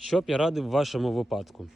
Що б я радив в вашому випадку?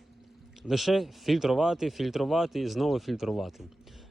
Лише фільтрувати, фільтрувати і знову фільтрувати.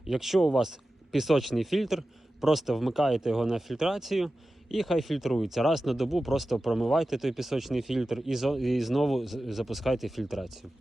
Якщо у вас пісочний фільтр, просто вмикаєте його на фільтрацію і хай фільтрується. Раз на добу просто промивайте той пісочний фільтр і, знову запускайте фільтрацію.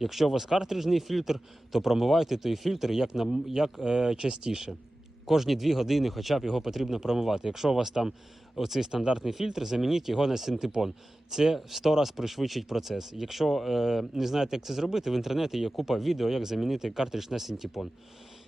Якщо у вас картриджний фільтр, то промивайте той фільтр як, як е, частіше. Кожні дві години хоча б його потрібно промивати. Якщо у вас там оцей стандартний фільтр, замініть його на синтепон. Це в 100 разів пришвидшить процес. Якщо е, не знаєте, як це зробити, в інтернеті є купа відео, як замінити картридж на синтепон.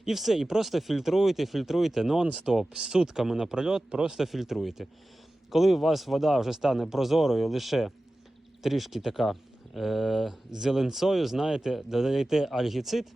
І все, і просто фільтруйте, фільтруйте нон-стоп, сутками напрольот, просто фільтруйте. Коли у вас вода вже стане прозорою, лише трішки така е, зеленцою, знаєте, додаєте альгіцид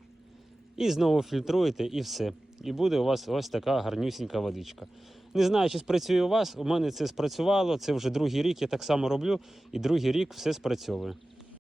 і знову фільтруєте, і все. І буде у вас ось така гарнюсінька водичка. Не знаю, чи спрацює у вас. У мене це спрацювало. Це вже другий рік, я так само роблю, і другий рік все спрацьовує.